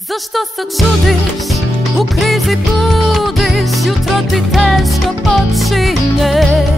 За що сочудиш у кризі будеш, Jutro ти тежко починеш.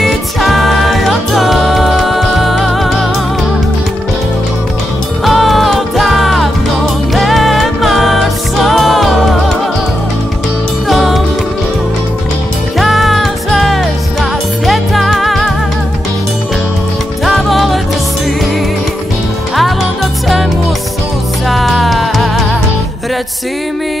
Reci mi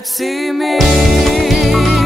that see me.